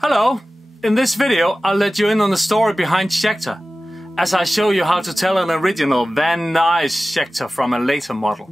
Hello! In this video I'll let you in on the story behind Schecter, as I show you how to tell an original Van Nuys Schecter from a later model.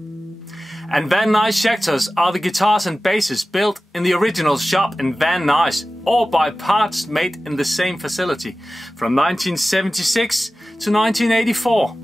And Van Nuys Schecters are the guitars and basses built in the original shop in Van Nuys or by parts made in the same facility from 1976 to 1984.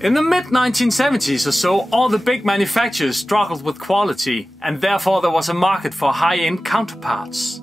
In the mid 1970s or so, all the big manufacturers struggled with quality and therefore there was a market for high-end counterparts.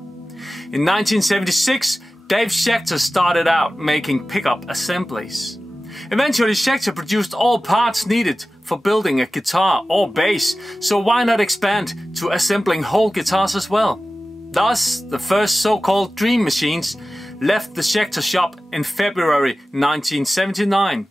In 1976, Dave Schecter started out making pickup assemblies. Eventually Schecter produced all parts needed for building a guitar or bass, so why not expand to assembling whole guitars as well? Thus, the first so-called Dream Machines left the Schecter shop in February 1979.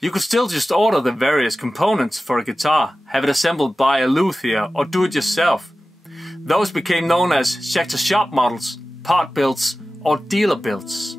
You could still just order the various components for a guitar, have it assembled by a luthier or do it yourself. Those became known as Schecter shop models, part builds or dealer builds.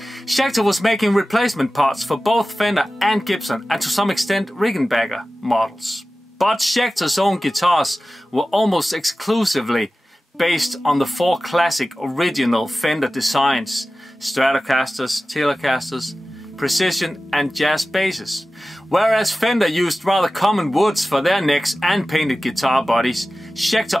Schecter was making replacement parts for both Fender and Gibson and to some extent Rickenbacker models. But Schecter's own guitars were almost exclusively based on the four classic original Fender designs Stratocasters, Telecasters, Precision and Jazz basses. Whereas Fender used rather common woods for their necks and painted guitar bodies, Schecter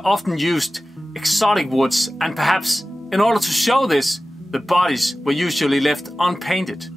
often used exotic woods and perhaps in order to show this, the bodies were usually left unpainted.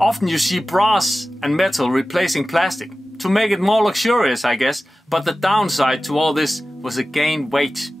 Often you see brass and metal replacing plastic, to make it more luxurious I guess, but the downside to all this was again weight.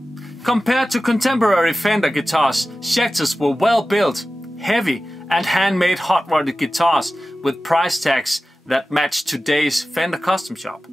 Compared to contemporary Fender guitars, Schecters were well built, heavy and handmade hot rodded guitars with price tags that matched today's Fender custom shop.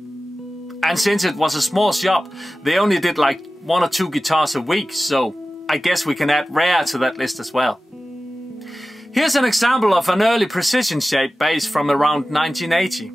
And since it was a small shop, they only did like one or two guitars a week, so I guess we can add rare to that list as well. Here's an example of an early precision shape bass from around 1980.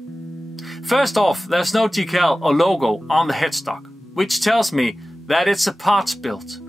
First off, there's no decal or logo on the headstock, which tells me that it's a parts build.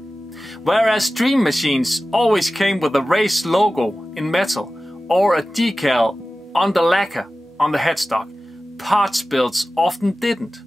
Whereas Dream machines always came with a raised logo in metal or a decal on the lacquer on the headstock, parts builds often didn't.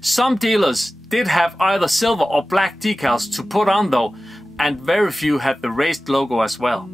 Some dealers did have either silver or black decals to put on though, and very few had the raised logo as well.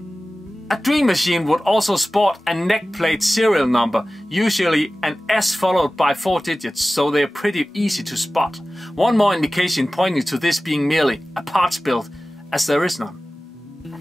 A Dream Machine would also sport a neck plate serial number, usually an S followed by four digits, so they're pretty easy to spot. One more indication pointing to this being merely a parts build, as there is none.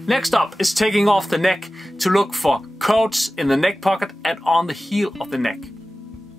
Next up is taking off the neck to look for codes in the neck pocket and on the heel of the neck.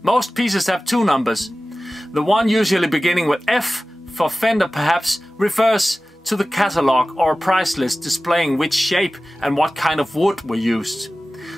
Most pieces have two numbers. The one usually beginning with F for Fender perhaps refers to the catalog or a price list displaying which shape and what kind of wood were used.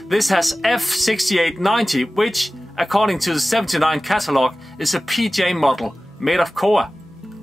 This has F6890 which, according to the 79 catalog, is a PJ model made of Koa.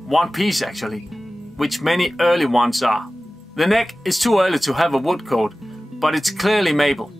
One piece actually, which many early ones are. The neck is too early to have a wood code, but it's clearly maple.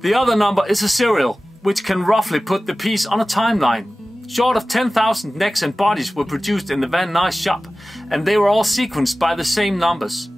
The other number is a serial, which can roughly put the piece on a timeline. Short of 10,000 necks and bodies were produced in the Van Nuys shop, and they were all sequenced by the same numbers.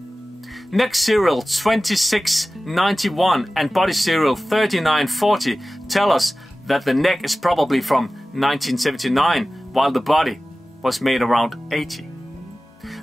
Neck serial 2691 and body serial 3940 tell us that the neck is probably from 1979, while the body was made around 80.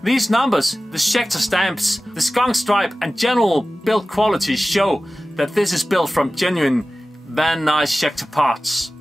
These numbers, the Schecter stamps, the skunk stripe and general build quality show that this is built from genuine Van Nuys Schecter parts.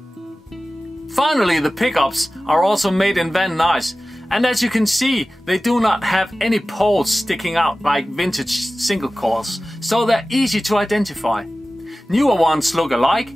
Finally, the pickups are also made in Van Nuys, and as you can see, they do not have any poles sticking out like vintage single coils, so they're easy to identify. Newer ones look alike,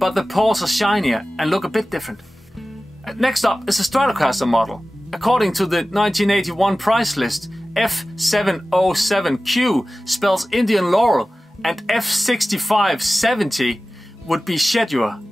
but the poles are shinier and look a bit different. Uh, next up is a Stratocaster model. According to the 1981 price list, F707Q spells Indian Laurel and F6570 would be Shedua.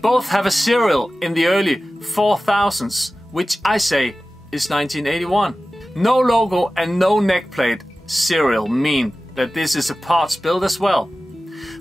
Both have a serial in the early 4000s, which I say is 1981. No logo and no neck plate serial mean that this is a parts build as well.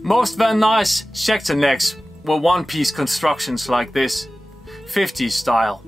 Most Van Nuys Schecter necks were one-piece constructions like this, 50s style.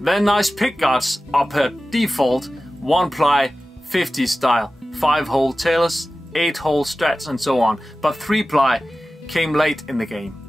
Van Nuys pickguards are per default one-ply 50s style, 5-hole tailors, 8-hole strats and so on, but 3-ply came late in the game.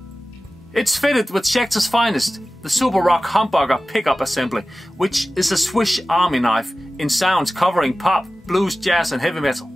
It's fitted with Schecter's finest, the Super Rock Humbucker pickup assembly, which is a Swiss army knife in sounds covering pop, blues, jazz and heavy metal.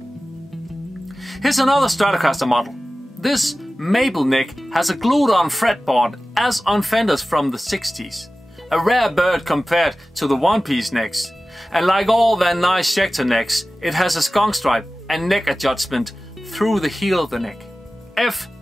Here's another Stratocaster model. This maple neck has a glued-on fretboard as on Fenders from the 60s. A rare bird compared to the one-piece necks. And like all Van Nuys Schecter necks, it has a skunk stripe and neck adjustment through the heel of the neck.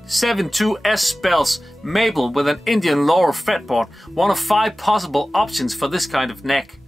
F72S spells maple with an Indian laurel fretboard, one of five possible options for this kind of neck.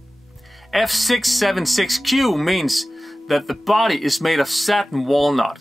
F676Q means that the body is made of satin walnut,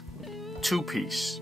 two-piece.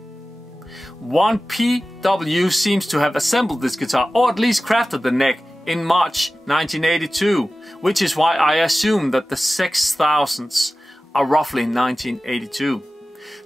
1PW seems to have assembled this guitar, or at least crafted the neck, in March 1982, which is why I assume that the 6000s are roughly 1982.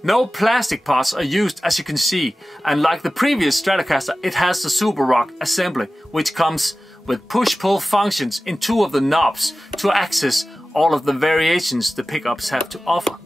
No plastic parts are used as you can see, and like the previous Stratocaster, it has the Super Rock assembly, which comes with push-pull functions in two of the knobs to access all of the variations the pickups have to offer.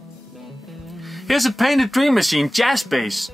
Here's a painted Dream Machine jazz bass.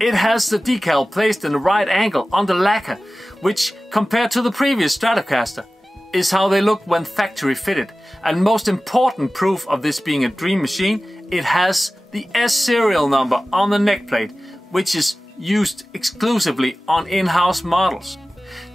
It has the decal placed in the right angle on the lacquer, which compared to the previous Stratocaster is how they look when factory fitted. And most important proof of this being a Dream Machine, it has the S serial number on the neck plate, which is used exclusively on in-house models.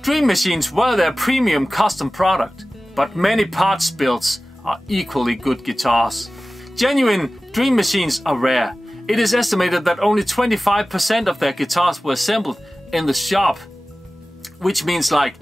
Dream Machines were their premium custom product, but many parts builds are equally good guitars. Genuine Dream Machines are rare. It is estimated that only 25% of their guitars were assembled in the shop, which means like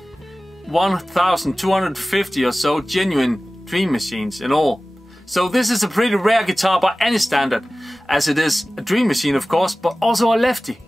1,250 or so genuine Dream Machines in all. So this is a pretty rare guitar by any standard, as it is a Dream Machine of course, but also a lefty.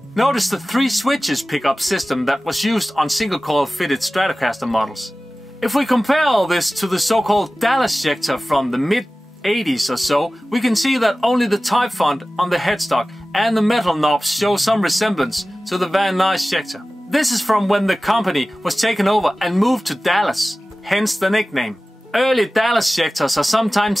Notice the three switches pickup system that was used on single coil fitted Stratocaster models. If we compare all this to the so-called Dallas Schecter from the mid 80s or so, we can see that only the type font on the headstock and the metal knobs show some resemblance to the Van Nuys Schecter. This is from when the company was taken over and moved to Dallas, hence the nickname. Early Dallas Schecters are sometimes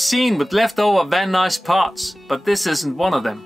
seen with leftover Van Nuys parts, but this isn't one of them.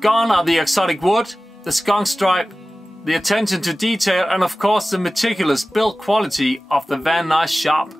Gone are the exotic wood, the skunk stripe, the attention to detail and of course the meticulous build quality of the Van Nuys shop.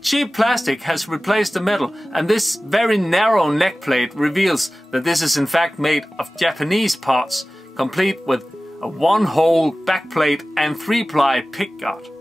Cheap plastic has replaced the metal and this very narrow neck plate reveals that this is in fact made of Japanese parts, complete with a one-hole backplate and three-ply pickguard.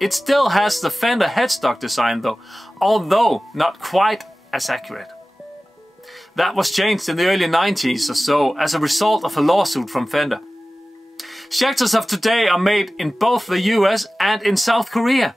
It still has the Fender headstock design though, although not quite as accurate. That was changed in the early 90s or so as a result of a lawsuit from Fender. Schecters of today are made in both the US and in South Korea.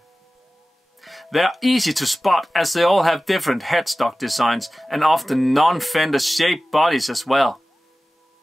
They are easy to spot as they all have different headstock designs and often non-Fender shaped bodies as well.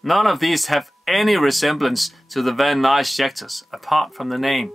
None of these have any resemblance to the Van Nuys Schecters apart from the name.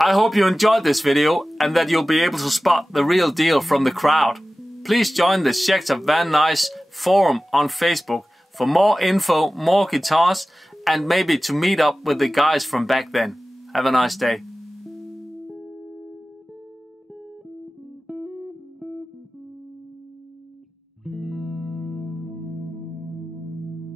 I hope you enjoyed this video and that you'll be able to spot the real deal from the crowd. Please join the Schecter Van Nuys forum on Facebook for more info, more guitars and maybe to meet up with the guys from back then. Have a nice day.